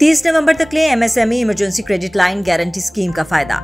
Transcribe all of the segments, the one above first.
तीस नवंबर तक ले MSME emergency credit line guarantee scheme का फ़ायदा।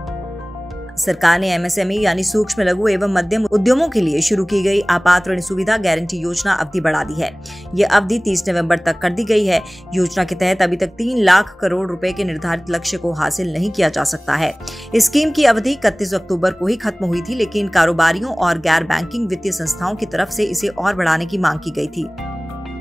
सरकार ने एमएसएमई यानी सूक्ष्म, लघु एवं मध्यम उद्यमों के लिए शुरू की गई आपात ऋण सुविधा गारंटी योजना अवधि बढ़ा दी है। ये अवधि 30 नवंबर तक कर दी गई है। योजना के तहत अभी तक तीन लाख करोड़ रुपए के निर्धारित लक्ष्य को हासिल नहीं किया जा सकता है। इस स्कीम की अवधि इकतीस अक्टूबर को ही खत्म हुई थी, लेकिन कारोबारियों और गैर बैंकिंग वित्तीय संस्थाओं की तरफ़ से इसे और बढ़ाने की मांग की गई थी।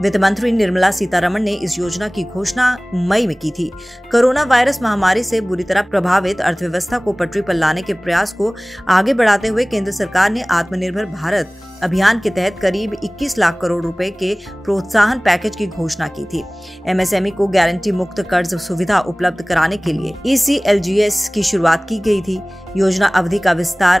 वित्त मंत्री निर्मला सीतारमण ने इस योजना की घोषणा मई में की थी। कोरोना वायरस महामारी से बुरी तरह प्रभावित अर्थव्यवस्था को पटरी पर लाने के प्रयास को आगे बढ़ाते हुए केंद्र सरकार ने आत्मनिर्भर भारत अभियान के तहत करीब 21 लाख करोड़ रुपए के प्रोत्साहन पैकेज की घोषणा की थी। एमएसएमई को गारंटी मुक्त कर्ज सुविधा उपलब्ध कराने के लिए ईसीएलजीएस की शुरुआत की गई थी। योजना अवधि का विस्तार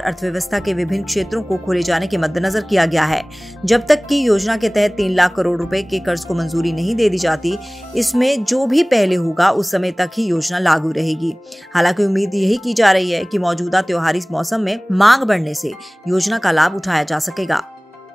अर्थव्यवस्था के विभिन्न क्षेत्रों को खोले जाने के मद्देनजर किया गया है। जब तक की योजना के तहत तीन लाख करोड़ रुपए के कर्ज को मंजूरी नहीं दे दी जाती, इसमें जो भी पहले होगा, उस समय तक ही योजना लागू रहेगी। हालाँकि उम्मीद यही की जा रही है कि मौजूदा त्योहारी मौसम में मांग बढ़ने से योजना का लाभ उठाया जा सकेगा।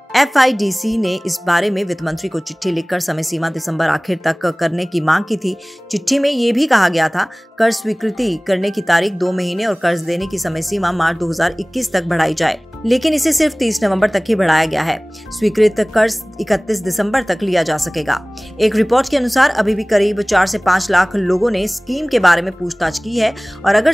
एफआईडीसी ने इस बारे में वित्त मंत्री को चिट्ठी लिखकर समय सीमा दिसंबर आखिर तक करने की मांग की थी। चिट्ठी में ये भी कहा गया था कर्ज स्वीकृति करने की तारीख दो महीने और कर्ज देने की समय सीमा मार्च 2021 तक बढ़ाई जाए, लेकिन इसे सिर्फ़ 30 नवंबर तक ही बढ़ाया गया है। स्वीकृत कर्ज 31 दिसंबर तक लिया जा सकेगा। एक रिपोर्ट के अनुसार अभी भी करीब चार से पाँच लाख लोगों ने स्कीम के बारे में पूछताछ की है और अगर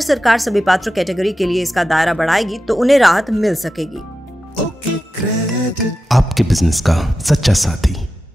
सरकार सभी पात्र कैटेगरी के लिए इसका दायरा बढ़ाएगी तो उन्हें राहत मिल सकेगी। आपके बिज़नेस का सच्चा साथी।